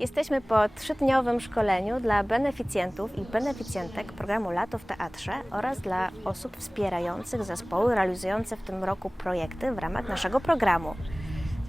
Jesteśmy po trzydniowym szkoleniu dla beneficjentów i beneficjentek programu Lato w Teatrze oraz dla osób wspierających zespoły realizujące w tym roku projekty w ramach naszego programu.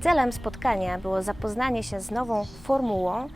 Celem spotkania było zapoznanie się z nową formułą y,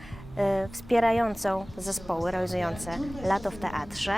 wspierającą zespoły realizujące Lato w Teatrze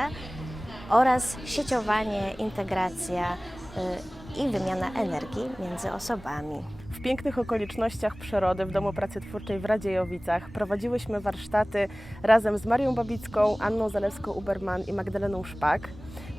oraz sieciowanie, integracja y, i wymiana energii między osobami. W pięknych okolicznościach przyrody w Domu Pracy Twórczej w Radziejowicach prowadziłyśmy warsztaty razem z Marią Babicką, Anną Zalewską-Uberman i Magdaleną Szpak.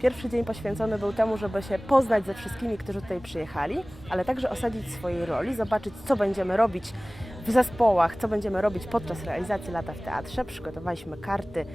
Pierwszy dzień poświęcony był temu, żeby się poznać ze wszystkimi, którzy tutaj przyjechali, ale także osadzić swojej roli, zobaczyć, co będziemy robić w zespołach, co będziemy robić podczas realizacji lata w teatrze. Przygotowaliśmy karty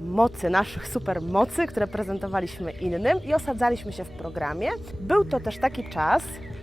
mocy, naszych supermocy, które prezentowaliśmy innym i osadzaliśmy się w programie. Był to też taki czas,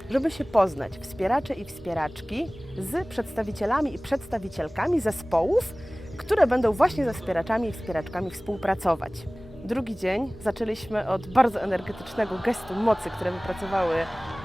żeby się poznać, wspieracze i wspieraczki, z przedstawicielami i przedstawicielkami zespołów, które będą właśnie ze wspieraczami i wspieraczkami współpracować. Drugi dzień zaczęliśmy od bardzo energetycznego gestu mocy, które wypracowały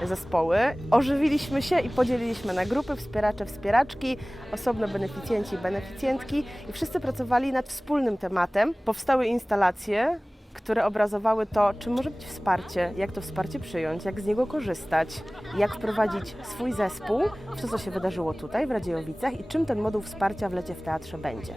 zespoły. Ożywiliśmy się i podzieliliśmy na grupy wspieracze, wspieraczki, osobno beneficjenci i beneficjentki i wszyscy pracowali nad wspólnym tematem. Powstały instalacje, które obrazowały to, czym może być wsparcie, jak to wsparcie przyjąć, jak z niego korzystać, jak wprowadzić swój zespół w to, co się wydarzyło tutaj w Radziejowicach i czym ten moduł wsparcia w lecie w teatrze będzie.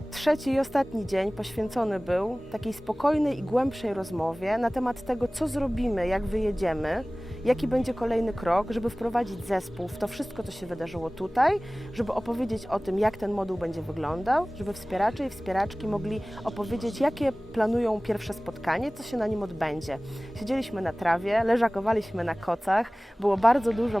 Trzeci i ostatni dzień poświęcony był takiej spokojnej i głębszej rozmowie na temat tego, co zrobimy, jak wyjedziemy, jaki będzie kolejny krok, żeby wprowadzić zespół w to wszystko, co się wydarzyło tutaj, żeby opowiedzieć o tym, jak ten moduł będzie wyglądał, żeby wspieracze i wspieraczki mogli opowiedzieć, jakie planują pierwsze spotkanie, co się na nim odbędzie. Siedzieliśmy na trawie, leżakowaliśmy na kocach, było bardzo dużo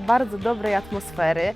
bardzo dobrej atmosfery.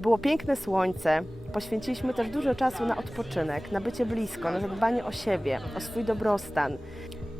Było piękne słońce. Poświęciliśmy też dużo czasu na odpoczynek, na bycie blisko, na zadbanie o siebie, o swój dobrostan.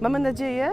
Mamy nadzieję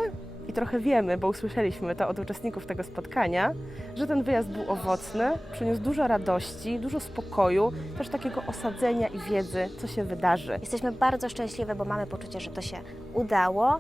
i trochę wiemy, bo usłyszeliśmy to od uczestników tego spotkania, że ten wyjazd był owocny, przyniósł dużo radości, dużo spokoju, też takiego osadzenia i wiedzy, co się wydarzy. Jesteśmy bardzo szczęśliwe, bo mamy poczucie, że to się udało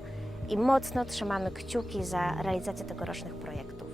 i mocno trzymamy kciuki za realizację tegorocznych projektów.